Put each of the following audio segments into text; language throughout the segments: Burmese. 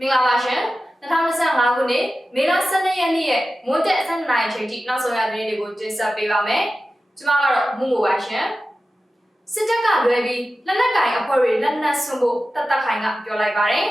မင်္ဂလာပါရှင်2025ခုနှစ်မေလ12ရက်နေ့ရဲ့မွန်းတက်12နာရီချိန်ထိနောက်ဆုံးရသတင်းတွေကိုတင်ဆက်ပေးပါမယ်ကျွန်မကတော့မှုမိုပါရှင်စစ်တပ်ကလွဲပြီးလက်နက်ကင်အဖွဲ့တွေလက်နက်ဆွံ့ဖို့တတ်တတ်ခိုင်ကပြောလိုက်ပါတယ်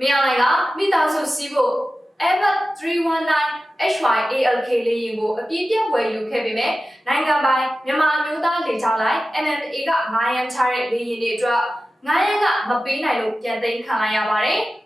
မင်းအောင်လိုင်ကမိသားစုစီးဖို့ Airbus 319 HYALK လေယာဉ်ကိုအပြည့်ပြည့်ဝယ်ယူခဲ့ပေမဲ့နိုင်ငံပိုင်မြန်မာအမျိုးသားလေကြောင်းလိုင်း MMA က9ရန်ချတဲ့လေယာဉ်တွေအတွက်9ရန်ကမပေးနိုင်လို့ပြန်သိမ်းခံလိုက်ရပါတယ်။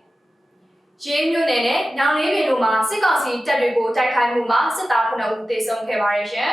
ရေးမြို့နယ်နဲ့ညောင်လေးပင်တို့မှာစစ်ကောင်စီတပ်တွေကိုတိုက်ခိုက်မှုမှာစစ်သား9ဦးသေဆုံးခဲ့ပါတယ်ရှင်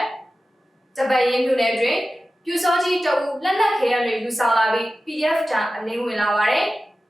။တပတ်ရေးမြို့နယ်တွင်ပြူစောကြီးတအူလက်နက်ခဲရတွေယူဆောင်လာပြီး PDF တံအလင်းဝင်လာပါတယ်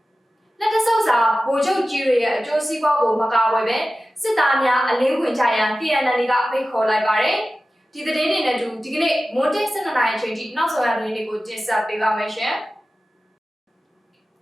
။လက်တဆုပ်စာဗိုလ်ချုပ်ကြီးတွေရဲ့အကျိုးစီးပွားကိုမကာဝယ်ပဲစစ်သားများအလင်းဝင်ကြရန် TNL ကဖိတ်ခေါ်လိုက်ပါတယ်။ဒီသတင်းတွေနဲ့တူဒီကနေ့မွန်တက်12နာရီအချိန်ထိနောက်ဆုံးရသတင်းတွေကိုတင်ဆက်ပေးပါမယ်ရှင်။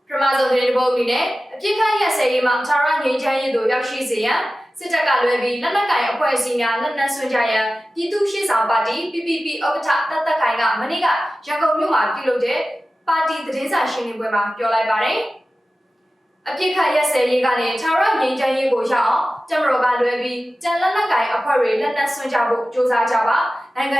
ပထမဆုံးသတင်းတစ်ပုဒ်အနေနဲ့အပြစ်ခတ်ရက်စဲရေးမှာခြာရငြိမ်းချမ်းရေးတို့ရောက်ရှိစေရန်စစ်တပ်ကလွဲပြီးလက်နက်ကိုင်အဖွဲ့အစည်းများလက်နက်ဆွံ့ကြရန်ပြည်သူ့ရှေ့ဆောင်ပါတီ PPP ဥက္ကဋ္ဌတတ်သက်ခိုင်ကမနေ့ကရန်ကုန်မြို့မှာပြုလုပ်တဲ့ပါတီသတင်းစာရှင်းလင်းပွဲမှာပြောလိုက်ပါတယ်။အပြစ်ခတ်ရက်စဲရေးကနေခြာရငြိမ်းချမ်းရေးကိုရအောင်တမတော်ကလွဲပြီးကြံလက်နက်ကိုင်အဖွဲ့တွေလက်နက်ဆွံ့ကြဖို့စ조사ကြပါနိုင်ငံ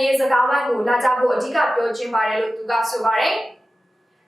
ရေးစကားဝိုင်းကိုလာကြဖို့အဓိကပြောချင်ပါတယ်လို့သူကဆိုပါတယ်။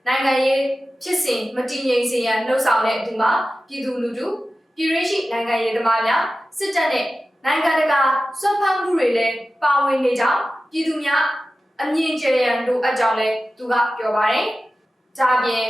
နိုင်ငံရေးဖြစ်စဉ်မတည်ငြိမ်စေရန်လှုံ့ဆော်တဲ့အတူမှာပြည်သူလူထုပြည်ရင်းရှိနိုင်ငံရေးသမားများစစ်တပ်နဲ့နိုင်ငံတကာစွမ်းဖက်မှုတွေလည်းပါဝင်နေကြောင်းပြည်သူများအမြင့်ကျယ်ရန်လိုအပ်ကြောင်းလည်းသူကပြောပါတယ်။ဒါအပြင်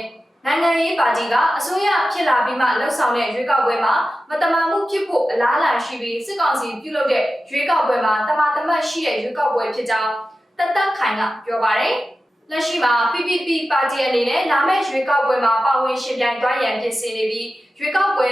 နိုင်ငံရေးပါတီကအစိုးရဖြစ်လာပြီးမှလှုပ်ဆောင်တဲ့ရွေးကောက်ပွဲမှာမတမာမှုဖြစ်ဖို့အလားအလာရှိပြီးစစ်ကောင်စီပြုလုပ်တဲ့ရွေးကောက်ပွဲမှာတမာတမတ်ရှိတဲ့ရွေးကောက်ပွဲဖြစ်ကြောင်းတသက်ခိုင်ကပြောပါတယ်။ လက်ရှိမှာ PPP ပါတီအနေနဲ့လာမယ့်ရွေးကောက်ပွဲမှာပါဝင်ရှင်ပြိုင်သွားရန်ပြင်ဆင်နေပြီးရွေးကောက်ပွဲ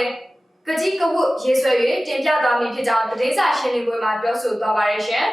ကကြီးကဝတ်ရေးဆွဲ၍တင်ပြသွားမည်ဖြစ်ကြောင်းသတင်းစာရှင်းလင်းပွဲမှာပြောဆိုသွားပါရရှင်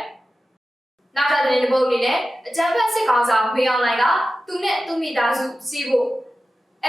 ။နောက်ထပ်သတင်းတစ်ပုဒ်အနေနဲ့အကြံဖက်စစ်ကောင်ဆောင်မေအောင်လိုင်ကသူနဲ့သူမိသားစုစီးဖို့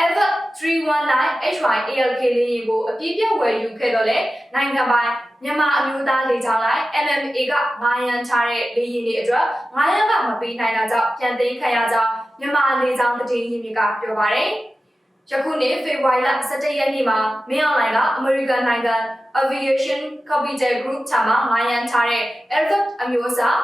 Ever 319 HYALK လေးရင်ကိုအပြည့်ပြည့်ဝယ်ယူခဲ့တော့လေနိုင်ငံပိုင် မြန်မာအမျိုးသားလေကြောင်းလိုင်း MMA က9ရန်ချတဲ့လေရင်တွေအတွက်9ရန်ကမပေးနိုင်တာကြောင့်ပြန်သိမ်းခံရကြောင်းမြန်မာလေကြောင်းတည်င်းရင်းမြစ်ကပြောပါတယ်။ယခုနေ့ဖေဖော်ဝါရီလ17ရက်နေ့မှာမင်းအောင်လိုင်ကအမေရိကန်နိုင်ငံ Aviation Capital Group ချမှာ9ရန်ချတဲ့ Aircraft အမျိုးအစား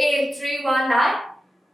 A319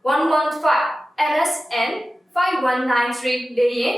115 NSN 5193လေရင်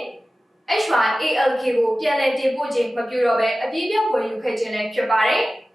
HYALK ကိုပြန်လည်တင်ပို့ခြင်းမပြုတော့ဘဲအပြည့်ပြတ်ဝယ်ယူခဲ့ခြင်းလည်းဖြစ်ပါတယ်။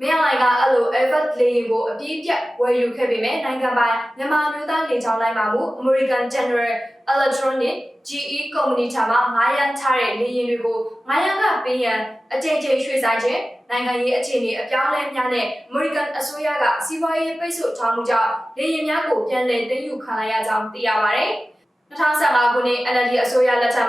မင်းအောင်လိုင်ကအဲ့လို Everett လေယာဉ်ကိုအပြည့်ပြတ်ဝယ်ယူခဲ့ပေမဲ့နိုင်ငံပိုင်မြန်မာမျိုးသားလေကြောင်းလိုင်းမှာမူ American General Electronic GE ကုမ္ပဏီထံမှ9ရန်ထားတဲ့လေယာဉ်တွေကို9ရန်ကပေးရန်အကြိမ်ကြိမ်ရွှေ့ဆိုင်ခြင်းနိုင်ငံရေးအခြေအနေအပြောင်းလဲများနဲ့ American အစိုးရကစီးပွားရေးပိတ်ဆို့ထားမှုကြောင့်လေယာဉ်များကိုပြန်လည်သိမ်းယူခံလိုက်ရကြောင်းသိရပါတယ်။ 2015ခုနှစ် NLD အစိုးရလက်ထက်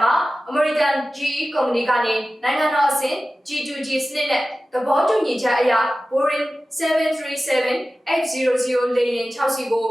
မှာ American GE ကုမ္ပဏီကနေနိုင်ငံတော်အဆင့် G2G စနစ်နဲ့သဘောတူညီချက်အရ Boeing 737-800လေယာဉ်6စီးကို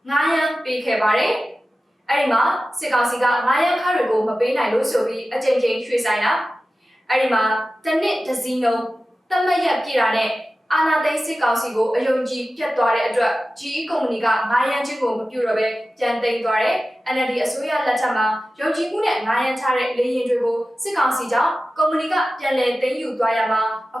9ရန်ပေးခဲ့ပါတယ်။အဲဒီမှာစစ်ကောင်စီက9ရန်ခါတွေကိုမပေးနိုင်လို့ဆိုပြီးအကြိမ်ကြိမ်ရွှေ့ဆိုင်တာ။အဲဒီမှာတစ်နှစ်တစ်စီးနှုန်းတတ်မှတ်ရက်ပြည့်တာနဲ့ အာနာသိန်းစစ်ကောင်စီကိုအယုံကြည်ပြတ်သွားတဲ့အတွက် GE ကုမ္ပဏီက9ရန်ချင်းကိုမပြုတ်တော့ဘဲပြန်သိမ်းသွားတယ်။ NLD အစိုးရလက်ထက်မှာယုံကြည်မှုနဲ့9ရန်ချတဲ့လေယာဉ်တွေကိုစစ်ကောင်စီကြောင့်ကုမ္ပဏီကပြန်လည်သိမ်းယူသွားရမှာအ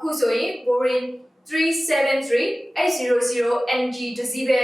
ခုဆိုရင် Boeing 373-800 NG တစီးပဲ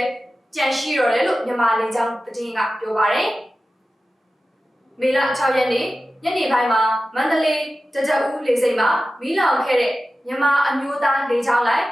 ကြန့်ရှိတော့တယ်လို့မြန်မာလေကြောင်းသတင်းကပြောပါတယ်။မေလ6ရက်နေ့ညနေပိုင်းမှာမန္တလေးတကြဦးလေဆိပ်မှာမီးလောင်ခဲ့တဲ့ မြန်မာအမျိုးသားလေကြောင်းလိုင်း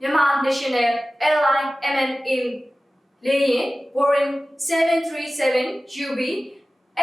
မြန်မာ National Airline MNA လေယာဉ် Boeing 737 UB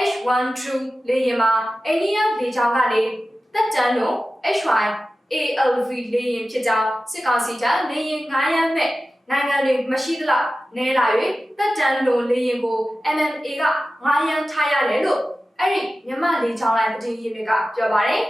H12 လေယာဉ်မှာအိန္ဒိယလေကြောင်းကနေတက်တန်းလို့ HY ALV လေယာဉ်ဖြစ်ကြောင်းစစ်ကောင်စီကလေယာဉ်9ရမ်းမဲ့နိုင်ငံတွေမရှိသလောက်နဲလာ၍တက်တန်းလို့လေယာဉ်ကို MMA က9ရမ်းထားရတယ်လို့အဲ့ဒီမြန်မာလေကြောင်းလိုင်းသတင်းရင်းမြစ်ကပြောပါတယ်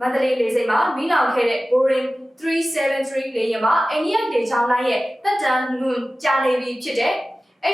မန္တလေးလေဆိပ်မှာမိလောင်ခဲ့တဲ့ Boeing 373လေယာဉ်မှာအိန္ဒိယလေကြောင်းလိုင်းရဲ့တက်တန်းလွန်ကြာနေပြီဖြစ်တဲ့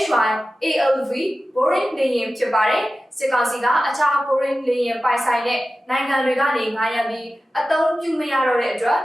HY ALV Boeing လေယာဉ်ဖြစ်ပါတယ်စစ်ကောင်စီကအခြား Boeing လေယာဉ်ပိုင်ဆိုင်တဲ့နိုင်ငံတွေကနေငားရပြီးအသုံးပြုမရတော့တဲ့အတွက်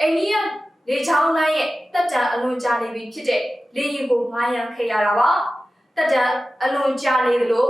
အိန္ဒိယလေကြောင်းလိုင်းရဲ့တက်တန်းအလွန်ကြာနေပြီဖြစ်တဲ့လေယာဉ်ကိုငားရန်ခဲ့ရတာပါတက်တန်းအလွန်ကြာနေသလို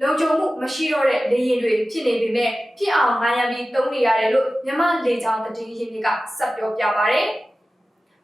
လုံခြုံမှုမရှိတော့တဲ့လေရင်တွေဖြစ်နေပေမဲ့ဖြစ်အောင်ငားရမ်းပြီးတုံးနေရတယ်လို့မြန်မာလေကြောင်းတည်ရင်းတွေကဆက်ပြောပြပါရယ်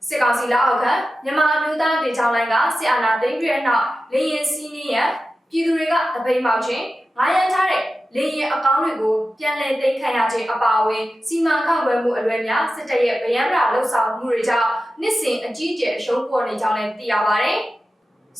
စစ်ကောင်စီလက်အောက်ခံမြန်မာအမျိုးသားလေကြောင်းလိုင်းကစစ်အာဏာသိမ်းပြီးတဲ့နောက်လေရင်စီးနေရန်ပြည်သူတွေကတပိတ်မောက်ခြင်းငားရမ်းထားတဲ့လေရင်အကောင့်တွေကိုပြန်လည်သိမ်းခံရခြင်းအပါအဝင်စီမံခန့်ခွဲမှုအလွယ်များစစ်တပ်ရဲ့ဗယံရာလှုပ်ဆောင်မှုတွေကြောင့်နှစ်စဉ်အကြီးအကျယ်အရှုံးပေါ်နေကြောင်းလည်းသိရပါတယ်။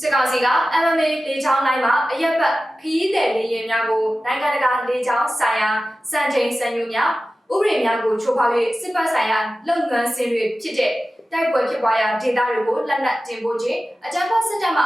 စစ်ကောင်စီက MMA လေချောင်းတိုင်းမှာအရက်ဘတ်ခရီးသည်လေယာဉ်များကိုနိုင်ငံတကာလေချောင်းဆိုင်ရာစံချိန်စံညွှန်းများဥပဒေများကိုချိုးဖောက်၍စစ်ပတ်ဆိုင်ရာလုပ်ငန်းစဉ်တွေဖြစ်တဲ့တိုက်ပွဲဖြစ်ပွားရာဒေသတွေကိုလက်နက်တင်ပို့ခြင်းအကြမ်းဖက်စစ်တပ်မှ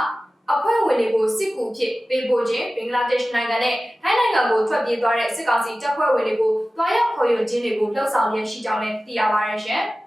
အဖွဲ့ဝင်တွေကိုစစ်ကူဖြစ်ပေးပို့ခြင်းဘင်္ဂလားဒေ့ရှ်နိုင်ငံနဲ့ထိုင်းနိုင်ငံကိုထွက်ပြေးသွားတဲ့စစ်ကောင်စီတပ်ဖွဲ့ဝင်တွေကိုတွားရောက်ခေါ်ယူခြင်းတွေကိုလှုပ်ဆောင်ရရှိကြောင်းလည်းသိရပါတယ်ရှင်။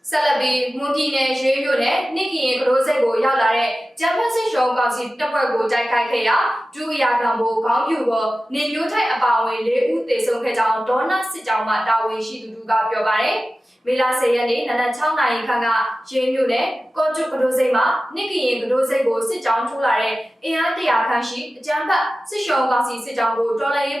ဆက်လက်ပြီးမွန်ပြည်နယ်ရွေးမြို့နယ်နှစ်ကရင်ကရိုးစိတ်ကိုရောက်လာတဲ့ဂျပန်စစ်ရှုံးကောင်စီတပ်ဖွဲ့ကိုတိုက်ခိုက်ခဲ့ရာဒုအရာခံဘိုခေါင်းပြူပေါ်နေမျိုးထိုက်အပါအဝင်၄ဦးသေဆုံးခဲ့ကြောင်းဒေါနာစစ်ကြောင်းမှတာဝန်ရှိသူတို့ကပြောပါတယ်။မေလ10ရက်နေ့နနက်6နာရီခန့်ကရင်းမြို့နယ် ကော့ကျုကဒိုစိတ်မှာနှစ်ကရင်ကဒိုစိတ်ကိုစစ်ကြောင်းထိုးလာတဲ့အင်အားတရာခန့်ရှိအကြမ်းဖက်စစ်ရှုံးကောင်စီစစ်ကြောင်းကိုတော်လှန်ရေး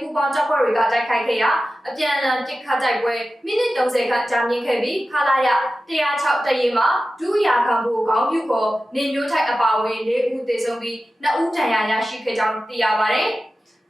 ပူးပေါင်းတပ်ဖွဲ့တွေကတိုက်ခိုက်ခဲ့ရာအပြန်အလှန်ပစ်ခတ်တိုက်ပွဲမိနစ်30ခန့်ကြာမြင့်ခဲ့ပြီးခလာရ106တရေမှာဒုရာခံဖို့ခေါင်းပြုကောနေမျိုးထိုက်အပါအဝင်၄ဦးသေဆုံးပြီး2ဦးဒဏ်ရာရရှိခဲ့ကြောင်းသိရပါတယ်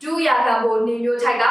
ဒုရာခံဖို့နေမျိုးထိုက်က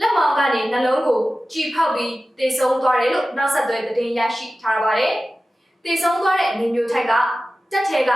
လက်မောင်းကနေနှလုံးကိုကြည်ဖောက်ပြီးတေဆုံးသွားတယ်လို့နောက်ဆက်တွဲသတင်းရရှိထားပါတယ်။ တေဆုံးသွားတဲ့နေမျိုးထိုက်ကတက်ထဲက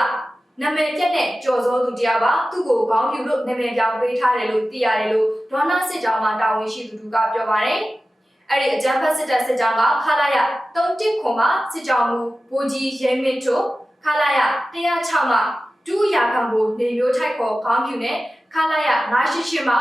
နာမည်ပြက်တဲ့ကြော်စိုးသူတရားပါသူ့ကိုခေါင်းပြူလို့နာမည်ပြောင်းပေးထားတယ်လို့သိရတယ်လို့ဒေါနာစစ်ကြောင်းမှတာဝန်ရှိသူတို့ကပြောပါတယ်။အဲ့ဒီအကြမ်းဖက်စစ်တပ်စစ်ကြောင်းကခလာရ31ခွန်မှာစစ်ကြောင်းမူဘူကြီးရဲမင်းတို့ခလာရ106မှာဒူးရာခံကိုနေမျိုးထိုက်ခေါ်ခေါင်းပြူနဲ့ခလာရ988မှာ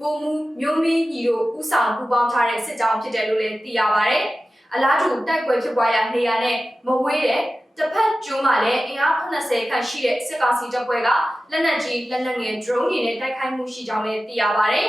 ပုံမူမျိုးမင်းညီတို့ဥဆောင်ပူပေါင်းထားတဲ့စစ်ကြောင်းဖြစ်တယ်လို့လည်းသိရပါတယ်။ အလားတူတိုက်ပွဲဖြစ်ပွားရာနေရာနဲ့မဝေးတဲ့တစ်ဖက်ကျိုးမှာလည်းအင်အား80ခန့်ရှိတဲ့စစ်ကောင်စီတပ်ဖွဲ့ကလက်နက်ကြီးလက်နက်ငယ် drone တွေနဲ့တိုက်ခိုက်မှုရှိကြောင်းလည်းသိရပါတယ်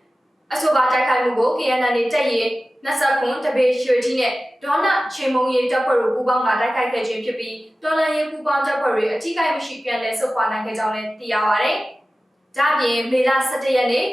။အဆိုပါတိုက်ခိုက်မှုကို KNL နဲ့တက်ရင်29တပေရွှေတီနဲ့ဒေါနာချေမုံရီတပ်ဖွဲ့တို့ပူးပေါင်းကတိုက်ခိုက်ခဲ့ခြင်းဖြစ်ပြီးတော်လန်ရေးပူးပေါင်းတပ်ဖွဲ့တွေအထိကိမရှိပြန်လည်ဆုတ်ခွာနိုင်ခဲ့ကြောင်းလည်းသိရပါတယ်။ဒါ့အပြင်မေလ17ရက်နေ့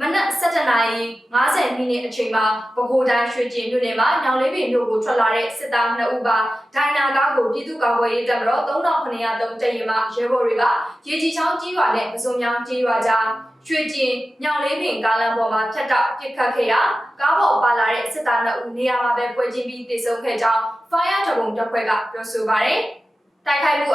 မနက်7:50မိနစ်အချိန်မှာဗဟိုတိုင်းရွှေကျင်မြို့နယ်မှာညောင်လေးပင်မြို့ကိုထွက်လာတဲ့စစ်သား2ဦးပါဒိုင်နာကားကိုပြည်သူ့ကာကွယ်ရေးတပ်မတော်3903တပ်ရင်မှရဲဘော်တွေကရေကြီးချောင်းကြီးရွာနဲ့ပစုံမြောင်းကြီးရွာကြားရွှေကျင်ညောင်လေးပင်ကားလမ်းပေါ်မှာဖြတ်တောက်ပစ်ခတ်ခဲ့ရာကားပေါ်ပါလာတဲ့စစ်သား2ဦးနေရာမှာပဲပွဲချင်းပြီးတေဆုံးခဲ့ကြောင်း Fire တဘုံတပ်ဖွဲ့ကပြောဆိုပါတယ်။တိုက်ခိုက်မှု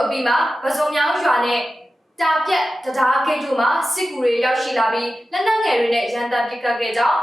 အပြီးမှာပစုံမြောင်းရွာနဲ့ တာပြက်တရားဂိတ်တို့မှာစစ်ကူတွေရောက်ရှိလာပြီးလက်နက်ငယ်တွေနဲ့ရန်တပ်ပစ်ခတ်ခဲ့ကြောင်း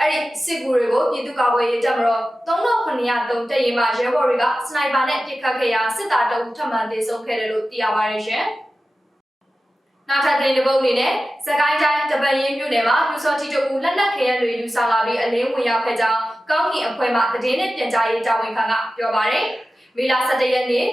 အဲ့ဒီစစ်ကူတွေကိုပြည်သူ့ကာကွယ်ရေးတပ်မတော်3903တပ်ရင်မှရဲဘော်တွေကစနိုက်ပါနဲ့ပစ်ခတ်ခဲ့ရာစစ်သားတအုပ်ထပ်မံသေဆုံးခဲ့တယ်လို့သိရပါတယ်ရှင်။နောက်ထပ်သတင်းတစ်ပုဒ်အနေနဲ့စကိုင်းတိုင်းတပန်ရင်းမြို့နယ်မှာပြူစောတီတူလက်နက်ခဲယမ်းတွေယူဆောင်လာပြီးအလင်းဝင်ရောက်ခဲ့ကြောင်းကောင်းကင်အဖွဲ့မှသတင်းနဲ့ပြန်ကြားရေးတာဝန်ခံကပြောပါတယ်။မေလ17ရက်နေ့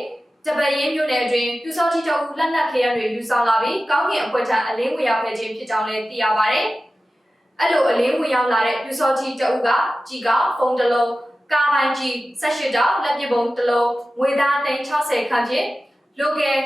တပရင်းမြို့နယ်အတွင်းပြူစောတိတောက်လက်နက်ခဲယမ်းတွေယူဆောင်လာပြီးကောင်းကင်အဖွဲ့ထံအလင်းဝင်ရောက်ခဲ့ခြင်းဖြစ်ကြောင်းလည်းသိရပါတယ်။အဲ့လိုအလင်းဝင်ရောက်လာတဲ့ပြူစောတိတောက်ကကြီးကဖုန်းတစ်လုံးကားပိုင်းကြီး18တောက်လက်ပစ်ပုံတစ်လုံးငွေသား360ခန့်ဖြင့် local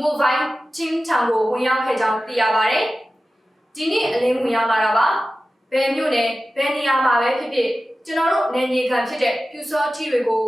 mobile ချင်းချံကိုဝင်ရောက်ခဲ့ကြောင်းသိရပါတယ်။ဒီနေ့အလင်းဝင်ရောက်လာတာပါ။ဘယ်မြို့နယ်ဘယ်နေရာမှာပဲဖြစ်ဖြစ်ကျွန်တော်တို့နယ်မြေခံဖြစ်တဲ့ပြူစောတိတွေကို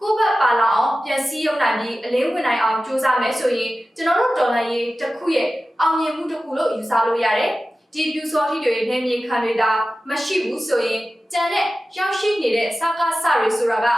ကိုယ့်ဘက်ပါလာအောင်ပြန်စည်းရုံးနိုင်ပြီးအလင်းဝင်နိုင်အောင်ကြိုးစားမယ်ဆိုရင်ကျွန်တော်တို့တော်လှန်ရေးတစ်ခုရဲ့အောင်မြင်မှုတစ်ခုလို့ယူဆလို့ရတယ်။ဒီပြူစောတိတွေနေမြေခံတွေသာမရှိဘူးဆိုရင်ကြံတဲ့ရောက်ရှိနေတဲ့စကားစတွေဆိုတာက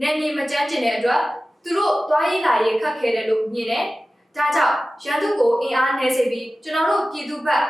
နေမြေမကြမ်းကျင်တဲ့အတွက်သူတို့သွားရေးလာရေးခက်ခဲတယ်လို့မြင်တယ်။ဒါကြောင့်ရန်သူကိုအင်အားနှဲစေပြီးကျွန်တော်တို့ပြည်သူဘက်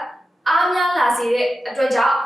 အားများလာစေတဲ့အတွက်ကြောင့်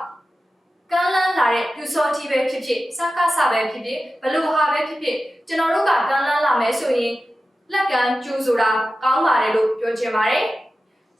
ကမ်းလန်းလာတဲ့ပြူစောတိပဲဖြစ်ဖြစ်စကားစပဲဖြစ်ဖြစ်ဘလို့ဟာပဲဖြစ်ဖြစ်ကျွန်တော်တို့ကကမ်းလန်းလာမယ်ဆိုရင်လက်ကမ်းကျူးဆိုတာကောင်းပါတယ်လို့ပြောချင်ပါတယ်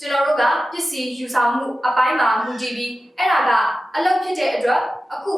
ကျွန်တော်တို့ကပစ္စည်းယူဆောင်မှုအပိုင်းမှာမူကြည့်ပြီးအဲ့ဒါကအလုပ်ဖြစ်တဲ့အတွက်အခု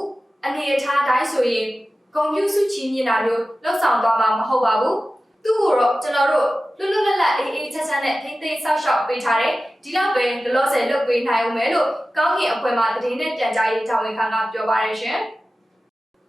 အနေအထားတိုင်းဆိုရင်ကွန်ပျူတာစုချီမြင်တာမျိုးလောက်ဆောင်သွားမှာမဟုတ်ပါဘူးသူ့ကိုတော့ကျွန်တော်တို့ လွတ်လွတ်လပ်လပ်အေးအေးချမ်းချမ်းနဲ့ထိမ့်သိမ်းဆောက်ရှောက်ပေးထားတယ်ဒီလောက်ပဲဒလော့ဆယ်လုပ်ပေးနိုင်အောင်မယ်လို့ကောင်းကင်အဖွဲ့မှတည်င်းနဲ့ပြန်ကြားရေးတာဝန်ခံကပြောပါရရှင်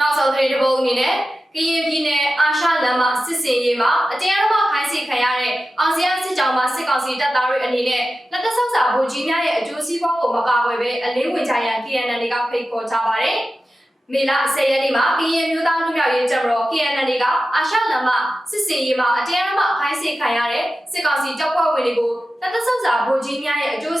နောက်ဆုံးသတင်းတစ်ပုဒ်အနေနဲ့ကရင်ပြည်နယ်အာရှလမ်းမစစ်စင်ရေးမှာအကြမ်းအမခိုင်းစေခံရတဲ့အာဆီယံစစ်ကြောင်းမှစစ်ကောင်စီတပ်သားတွေအနေနဲ့လက်တဆောက်စာဗိုလ်ကြီးများရဲ့အကျိုးစီးပွားကိုမကာကွယ်ဘဲအလင်းဝင်ကြရန် KNN တွေကဖိတ်ခေါ်ထားပါတယ်။ မေလ10ရက်နေ့မှာကရင်မျိုးသားလူမျိုးရေးတပ်မတော် KNN တွေကအာရှလမ်းမစစ်စင်ရေးမှာအကြမ်းအမခိုင်းစေခံရတဲ့စစ်ကောင်စီတပ်ဖွဲ့ဝင်တွေကိုလက်တဆောက်စာဗိုလ်ကြီးများရဲ့အကျိုး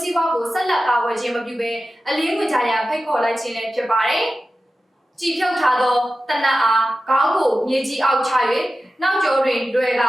စီးပွားကိုဆက်လက်ကာကွယ်ခြင်းမပြုဘဲအလင်းဝင်ကြရန်ဖိတ်ခေါ်လိုက်ခြင်းလည်းဖြစ်ပါတယ်။ကြည်ဖြုတ်ထားသောတနတ်အားခေါင်းကိုမြေကြီးအောက်ချ၍နောက်ကျောတွင်တွေက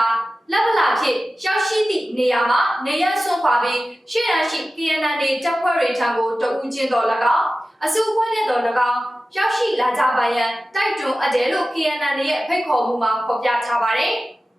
လက်ပလာဖြင့်ရောက်ရှိသည့်နေရာမှာနေရဆွန့်ခွာပြီးရှေ့ရရှိ KNN တွေတပ်ဖွဲ့တွေထံကိုတဦးချင်းတော်၎င်း အစုအဖွဲ့နဲ့တော်၎င်းရောက်ရှိလာကြပါရန်တိုက်တွန်းအပ်တယ်လို့ KNN ရဲ့ဖိတ်ခေါ်မှုမှာဖော်ပြထားပါတယ်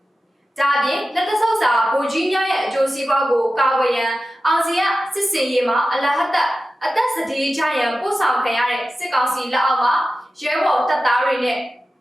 ။ဒါအပြင်လက်တဆုပ်စာဗိုလ်ကြီးများရဲ့အကျိုးစီးပွားကိုကာကွယ်ရန်အာဆီယံစစ်စင်ရေးမှာအလဟတ်တအသက်စတေးချရန်ပို့ဆောင်ခံရတဲ့စစ်ကောင်စီလက်အောက်မှာရဲဘော်တပ်သားတွေနဲ့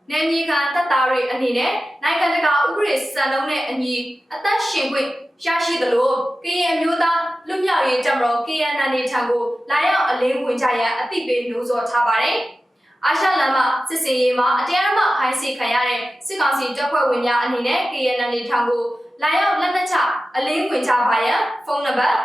နယ်မြေခံတပ်သားတွေအနေနဲ့နိုင်ငံတကာဥပဒေစံနှုန်းနဲ့အညီအသက်ရှင်ခွင့် ရရှိသလို KN မျိုးသားလူမျိုးရေးတပ်မတော် KNN နေထံကိုလာရောက်အလင်းဝင်ကြရန်အသိပေးနှိုးဆော်ထားပါတယ်။အာရှလမ်းမစစ်စင်ရေးမှာအတရားအမှခိုင်းစေခံရတဲ့စစ်ကောင်စီတပ်ဖွဲ့ဝင်များအနေနဲ့ KNN နေထံကိုလာရောက်လက်နက်ချအလင်းဝင်ကြပါရန်ဖုန်းနံပါတ်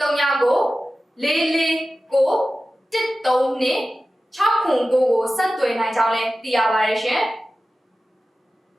39ကို449 132 6ခုကိုကိုဆက်သွယ်နိုင်ကြောင်းလည်းသိရပါတယ်ရှင်။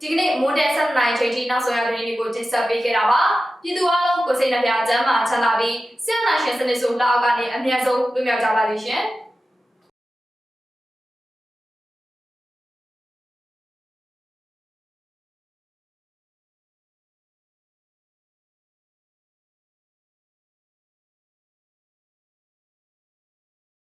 ဒီကနေ့မွန်တယ်ဆက်နိုင်ချိန်ထိနောက်ဆုံးရသတင်းတွေကိုတင်ဆက်ပေးခဲ့တာပါ။ပြည်သူအားလုံးကိုစိတ်နှပြချမ်းသာချမ်းသာပြီးဆရာနာရှင်စနစ်ဆိုလက်အောက်ကနေအမြတ်ဆုံးလွတ်မြောက်ကြပါလိမ့်ရှင်။